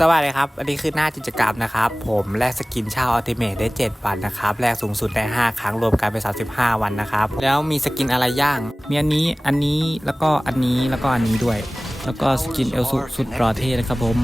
สวัสดีครับ อันนี้คือหน้ากิจกรรมนะครับ ผมแลกสกินเช่าอัลติเมทได้ 7 วันนะครับ แลกสูงสุดได้ 5 ครั้งรวมกันเป็น 35 วันนะครับ แล้วมีสกินอะไรย่าง มีอันนี้ อันนี้ แล้วก็อันนี้ แล้วก็อันนี้ด้วย แล้วก็สกินเอลสุสุดรอเท่นะครับผม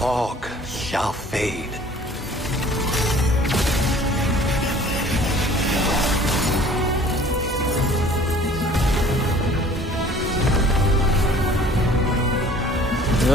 fog shall fade.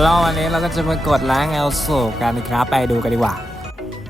แล้ววันนี้เราก็จะมากดล้างเอลสูกันนะครับไปดูกันดีกว่า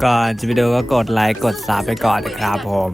ก่อนจะไปดูก็กดไลค์กดซับไปก่อนนะครับผม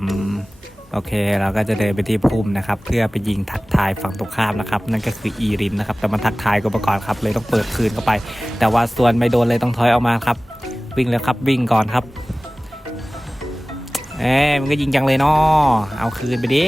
โอเคเราก็จะเดินไปที่พุ่มนะครับ เพื่อไปยิงทักทายฝั่งตรงข้ามนะครับ นั่นก็คืออีรินนะครับ แต่มันทักทายกูมาก่อนครับ เลยต้องเปิดคืนเข้าไป แต่ว่าส่วนไม่โดนเลยต้องถอยออกมาครับ วิ่งแล้วครับวิ่งก่อนครับเอ้มันก็ยิงจังเลยเนาะเอาคืนไปดิ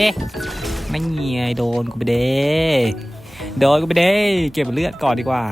ไม่เงียโดนกูไปเด้โดนกูไปเด้เก็บเลือดก่อนดีกว่า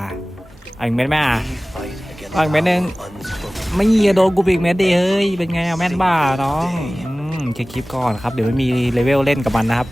อาอีกเม็ดไหมอะ Fight against Vâng, bên đây- unspoken ไม่เงียโดนกูไปอีกเม็ดดิเฮ้ยเป็นไงอะแม่นบ้าน้องอืมเคลียร์คลิปก่อนครับเดี๋ยวไม่มีเลเวลเล่นกับมันนะครับ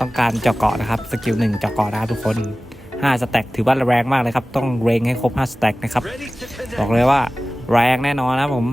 ต้องการเจาะเกาะนะครับสกิลหนึ่งเจาะเกาะนะครับทุกคน5สแต็กถือว่าแรงมากเลยครับ ต้องเรงให้ครบ5สแต็กนะครับบอกเลยว่าแรงแน่นอนนะครับผม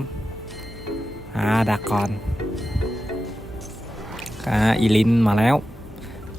อ่าดักก่อนอ่าอีลินมาแล้ว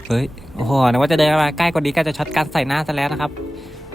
เฮ้ยโอ้โหนึกว่าจะเดินมาใกล้กว่านี้ก็จะช็อตการใส่หน้าซะแล้วนะครับ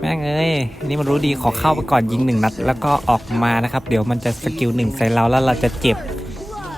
แม่งเอ้ยนนี่มันรู้ดีขอเข้าไปก่อนยิงหนึ่งนัด แล้วก็ออกมานะครับ เดี๋ยวมันจะสกิลหนึ่งใส่เราแล้วเราจะเจ็บ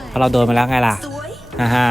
เพราะเราโดนมาแล้วไงล่ะฮ่าฮ่า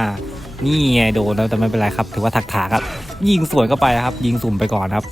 นี่ไงโดนแล้วแต่ไม่เป็นไรครับ ถือว่าถักถาครับ ยิงสวนเข้าไปครับ ยิงสุ่มไปก่อนครับ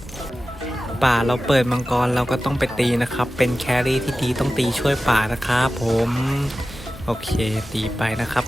ป่าเราเปิดมังกรเราก็ต้องไปตีนะครับ เป็นแครี่ที่ดีต้องตีช่วยป่านะครับผมโอเคตีไปนะครับ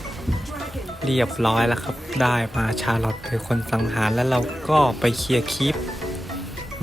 เรียบร้อยแล้วครับ ได้มาชาลอตเป็นคนสังหารแล้วเราก็ไปเคลียร์คลิป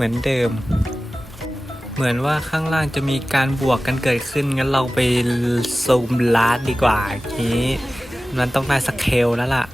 เหมือนเดิม เหมือนว่าข้างล่างจะมีการบวกกันเกิดขึ้น งั้นเราไปซูมลาดดีกว่าอย่างนี้ มันต้องได้สเคลแล้วล่ะ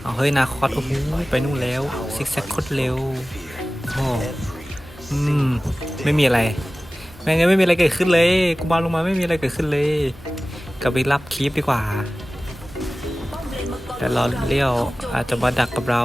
เอาเฮ้ยนาคอสโอ้โหไปนู่นแล้วซิกแซกโคตรเร็วโอ้อืมไม่มีอะไรแม่งนไม่มีอะไรเกิดขึ้นเลย กูมาลงมาไม่มีอะไรเกิดขึ้นเลย กลับไปรับคลิปดีกว่า แต่เราเลี้ยวอาจจะมาดักกับเรา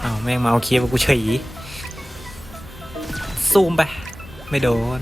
เอ้าแม่งมาเอาคลิปกูเฉย ซูมไป ไม่โดน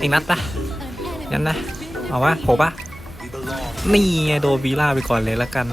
อีกนัดปะยันนะ เอาวะโผล่ปะนี่ไงโดนวีล่าไปก่อนเลยละกัน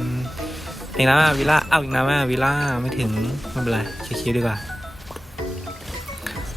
อีกนะวีล่าเอาอีกนะแม่วีล่าไม่ถึงไม่เป็นไรคิวๆดีกว่า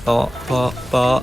โปะโปะโปะ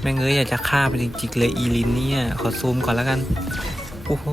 แม่งเอ้ยอยากจะฆ่าไปจริงๆเลยอีลินเนี่ย ขอซูมก่อนแล้วกัน โอ้โห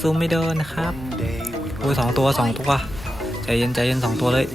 ซูมไม่โดนนะครับ โอ้ยสองตัวสองตัว ใจเย็นใจเย็นสองตัวเลย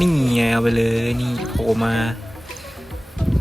นี่ไงเอาไปเลยนี่โผล่มา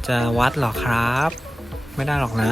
จะวัดเหรอครับ ไม่ได้หรอกนะ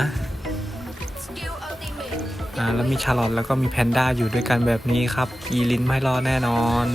อ่าแล้วมีชาร์ลอตแล้วก็มีแพนด้าอยู่ด้วยกันแบบนี้ครับอีลินไม่รอดแน่นอน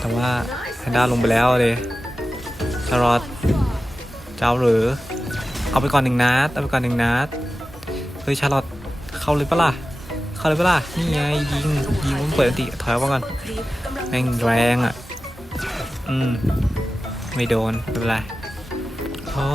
แต่ว่าแพนด้าลงไปแล้วเลยชาร์ลอตเจะเอาหรือ เอาไปก่อนหนึ่งนัดเอาไปก่อนหนึ่งนัดเฮ้ยชาร์ลอตเข้าเลยปะล่ะเข้าเลยปะล่ะนี่ไงยิงยิงมันเปิดอันติถอยออกมาก่อนแม่งแรงอะ อืม ไม่โดนไม่เป็นไร โอ้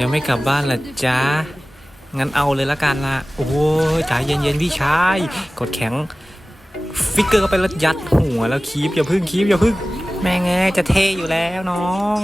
ยังไม่กลับบ้านละจ้า งั้นเอาเลยละกันละโอ้ยใจเย็นๆพี่ชาย กดแข็ง ฟิกเกอร์เข้าไปแล้วยัดหัวแล้วคีบอย่าพึ่งคีบอย่าพึ่ง แม่งเอ้ยจะเท่อยู่แล้วน้อง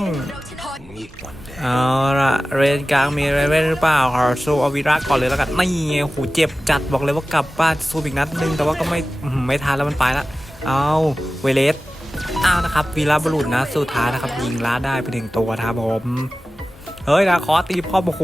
Meet one day. เอาละเรนกลางมีอะไรเว้นหรือเปล่าขอสู้เอาวีระก่อนเลยแล้วกัน นี่ไงโหเจ็บจัดบอกเลยว่ากลับบ้านสู้อีกนัดนึงแต่ว่าก็ไม่อื้อหือไม่ทันแล้วมันไปละ เอาเวเลส เอานะครับวีระบรุษนะสุดท้ายนะครับยิงล้าได้ไปถึงตัวนะครับผมเฮ้ยนะคอตีพ่อโอ้โห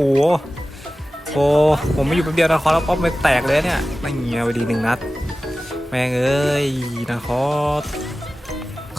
โอ้ผมไม่อยู่แป๊บเดียวนะคอแล้วป้อมไม่แตกเลยเนี่ยไม่เงี้ยไปดีหนึ่งนัด แม่งเอ้ยนะคอ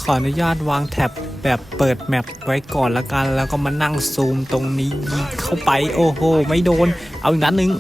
ขออนุญาตวางแท็บแบบเปิดแมปไว้ก่อนละกัน แล้วก็มานั่งซูมตรงนี้ยิงเข้าไปโอ้โหไม่โดน เอาอีกนัดหนึง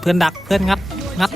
เพื่อนดักเพื่อนงัดงัด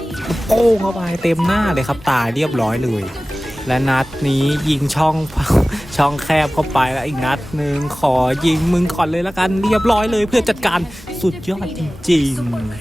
โป้งเข้าไปเต็มหน้าเลยครับตายเรียบร้อยเลย และนัดนี้ยิงช่องช่องแคบเข้าไปแล้วอีกนัดหนึ่งขอยิงมึงก่อนเลยละกันเรียบร้อยเลยเพื่อจัดการสุดยอดจริง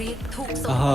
ๆโอ้โห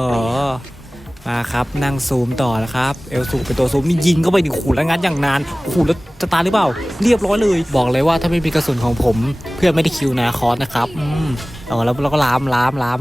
มาครับนั่งซูมต่อแล้วครับ เอลซูเป็นตัวซูมนี่ยิงเข้าไปดิขู่แล้วงัดอย่างนานขู่แล้วจะตายหรือเปล่า เรียบร้อยเลย บอกเลยว่าถ้าไม่มีกระสุนของผม เพื่อนไม่ได้คิวนาคอสนะครับอืมเอาแล้วเราก็ลามลามลาม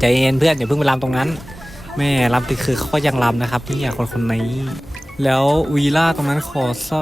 ใจเย็นเพื่อนอย่าเพิ่งไปลามตรงนั้น แม่ลามติดคือเขาก็ยังลามนะครับนี่คนคนนี้ แล้ววีล่าตรงนั้นขอสะ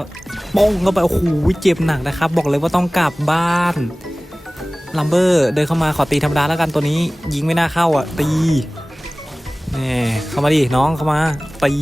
ป้องเข้าไป โอ้โหเจ็บหนักนะครับ บอกเลยว่าต้องกลับบ้านลัมเบอร์เดินเข้ามาขอตีธรรมดาแล้วกันตัวนี้ ยิงไม่น่าเข้าอะ ตีนี่เข้ามาดิน้องเข้ามาตี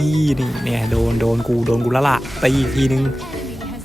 นี่เนี่ยโดนโดนกูโดนกูล้วล่ะตีอีกทีนึง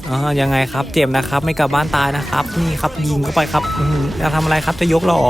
อ่ายังไงครับเจ็บนะครับ ไม่กลับบ้านตายนะครับ นี่ครับยิงเข้าไปครับอื้อหือจะทำอะไรครับจะยกเหรอ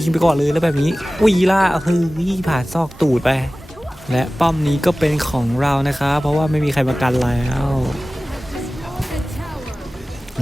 ยิงไปก่อนเลยแล้วแบบนี้วีล่าเฮ้ยผ่านซอกตูดไป และป้อมนี้ก็เป็นของเรานะครับเพราะว่าไม่มีใครมากันแล้ว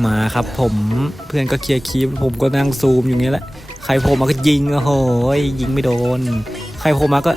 มาครับผมเพื่อนก็เคลียร์คีปผมก็นั่งซูมอยู่นี้แหละใครโผล่มาก็ยิงโอ้โหยยิงไม่โดน ใครโผล่มาก็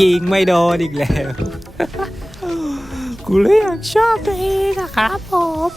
ยิงไม่โดนอีกแล้วกูเลยอยากชอบตัวเองอะครับผม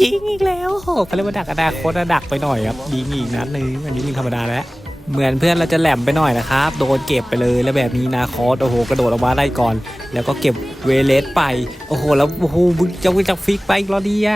ยิงอีกแล้วโอ้โหเขาเรียกว่าดักอนาคตอะดักไปหน่อยครับยิงอีกนัดนึงอันนี้ยิงธรรมดาแล้ว เหมือนเพื่อนเราจะแหลมไปหน่อยนะครับ โดนเก็บไปเลยแล้วแบบนี้นาคอสโอ้โหกระโดดออกมาได้ก่อน แล้วก็เก็บเวเลสไป โอ้โห แล้วโอ้โหมึงจะจะฟิกไปอีกรอเนี่ย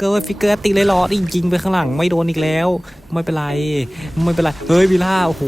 เกิดฟิกเกอร์ตีเลยหรอจริงๆไปข้างหลังไม่โดนอีกแล้ว ไม่เป็นไรไม่เป็นไรเฮ้ยวิล่าโอ้โห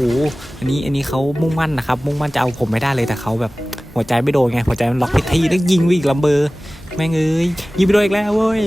อันนี้อันนี้เขามุ่งมั่นนะครับ มุ่งมั่นจะเอาผมไม่ได้เลยแต่เขาแบบหัวใจไม่โดนไงหัวใจมันล็อกพิธีแล้วยิงไปอีกลำเบอร์แม่งเอ้ยยิงไปโดนอีกแล้วเว้ย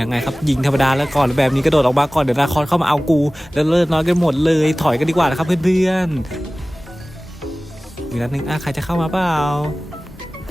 ยังไงครับยิงธรรมดาแล้วก่อนแล้วแบบนี้กระโดดออกมาก่อนเดี๋ยวนาคอนเข้ามาเอากูแล้วเลิศน้อยกันหมดเลยถอยกันดีกว่านะครับเพื่อนๆอีนัดหนึงอะใครจะเข้ามาเปล่า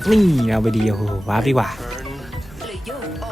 นี่เอาไปดีโอ้โหว้าร์ปดีกว่า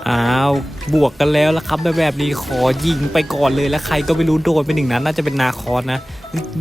อ้าวบวกกันแล้วละครับแบบแบบนี้ขอยิงไปก่อนเลยแล้วใครก็ไม่รู้โดนไปหนึ่งนั้นน่าจะเป็นนาคอนนะ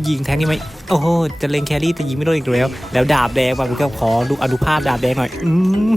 ยิงแทงนี่ไหมโอ้โหจะเล็งแครี่แต่ยิงไม่โดนอีกแล้ว แล้วดาบแดงมาผมก็ขอดูอนุภาพดาบแดงหน่อยอืม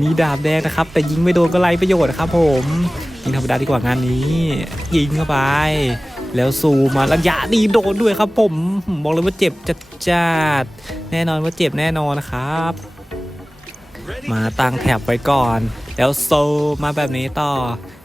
มีดาบแดงนะครับ แต่ยิงไม่โดนก็ไรประโยชน์นะครับผมยิงธรรมดาดีกว่างานนี้ ยิงเข้าไป แล้วซูมมาระยะดีโดนด้วยครับ ผมบอกเลยว่าเจ็บจัดจัดแน่นอนว่าเจ็บแน่นอนนะครับ มาตั้งแถบไว้ก่อน แล้วโซมาแบบนี้ต่อ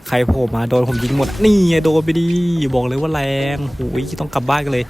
ใครโผล่มาโดนผมยิงหมด นี่ไงโดนไปดีบอกเลยว่าแรงโอ้ยต้องกลับบ้านกันเลย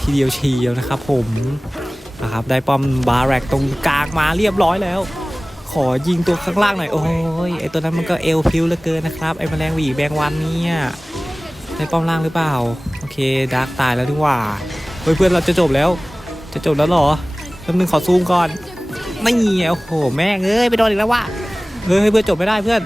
ทีเดียวเชียวนะครับผมนะครับได้ป้อมบาร์แรกตรงกลางมาเรียบร้อยแล้ว ขอยิงตัวข้างล่างหน่อย โอ้ยไอตัวนั้นมันก็เอลพิวเหลือเกินนะครับ ไอแมลงหวีแบงวันเนี่ยได้ป้อมล่างหรือเปล่า โอเคดาร์กตายแล้วดีกว่าเฮ้ยเพื่อนเราจะจบแล้ว จะจบแล้วหรอแป๊บนึงขอซูมก่อนไม่โอ้โหแม่งเอ้ยไปโดนอีกแล้วว่ะเฮ้ยเพื่อนจบไม่ได้เพื่อน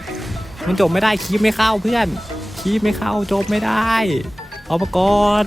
มันจบไม่ได้คีบไม่เข้าเพื่อนคีบไม่เข้าจบไม่ได้เอามาก่อน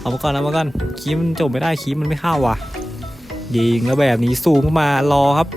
เอามาก่อนเอามาก่อนคีบมันจบไม่ได้คีบมันไม่เข้าว่ะยิงแล้วแบบนี้ซูมเข้ามารอครับ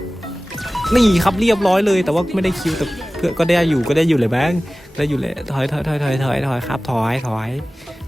นี่ครับเรียบร้อยเลย แต่ว่าไม่ได้คิวแต่เพื่อก็ได้อยู่ก็ได้อยู่เลยแบงได้อยู่เลยถอยถอยถอยถอยถอยถอยครับถอยถอย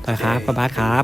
ถอยครับกระบาดครับ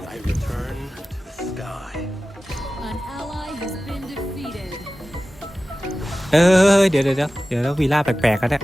เออเดี๋ยวเดี๋ยวเดี๋ยวเดี๋ยวแล้ววีล่าแปลกๆกันเนี่ย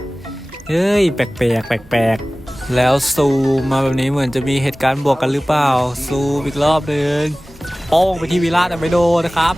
เฮ้ยแปลกแปลกแปลกแปลกๆแล้วซูมมาแบบนี้เหมือนจะมีเหตุการณ์บวกกันหรือเปล่าซูมอีกรอบหนึ่งโป้งไปที่วีล่าแต่ไม่โดนนะครับ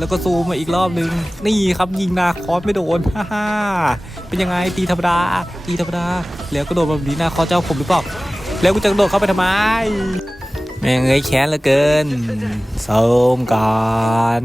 แล้วก็ซูมมาอีกรอบหนึ่งนี่ครับยิงนาคอสไม่โดนฮ่าฮ่าเป็นยังไงตีธรรมดาตีธรรมดา แล้วก็โดนแบบนี้นาคอสเจ้าผมหรือเปล่าแล้วกูจะโดดเข้าไปทำไมแม่งเอ้ยแค้นเหลือเกินซูมก่อน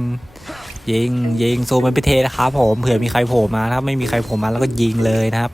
ยิงยิงซูมมันไปเทนะครับผมเผื่อมีใครโผล่มาถ้าไม่มีใครโผล่มาแล้วก็ยิงเลยนะครับ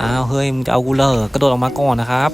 อ้าวเฮ้ยมึงจะเอากูเหรอกระโดดออกมาก่อนนะครับ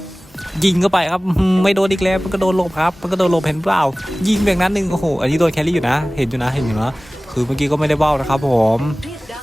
ยิงเข้าไปครับไม่โดนอีกแล้วมันก็โดนลบครับ มันก็โดนลบเห็นเปล่า ยิงแบบนั้นหนึ่งโอ้โหอันนี้โดนแครี่อยู่นะ เห็นอยู่นะเห็นอยู่นะคือเมื่อกี้ก็ไม่ได้เบ้านะครับ ผม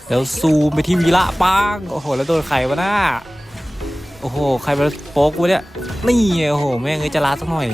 แล้วซูมไปที่วีละปังโอ้โห แล้วโดนใครวะหน้าโอ้โหใครมาโป๊กวะเนี่ยนี่ไงโอ้โหแม่งเอ้ยจะลาสักหน่อย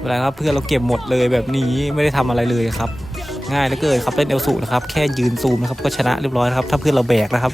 เวลาครับเพื่อนเราเก็บหมดเลยแบบนี้ไม่ได้ทำอะไรเลยครับ ง่ายเหลือเกินครับเล่นเอลสูนะครับแค่ยืนซูมนะครับก็ชนะเรียบร้อยครับถ้าเพื่อนเราแบกนะครับ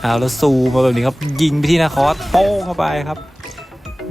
เอาแล้วซูมมาแบบนี้ครับยิงไปที่นาคอสโป้งเข้าไปครับ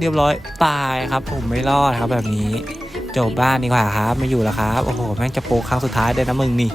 เรียบร้อยตายครับ ผมไม่รอดครับแบบนี้จบบ้านดีกว่าครับไม่อยู่แล้วครับ โอ้โหแม่งจะโปครั้งสุดท้ายได้นะมึงนี่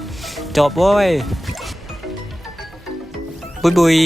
จบเว้ย บุยบุย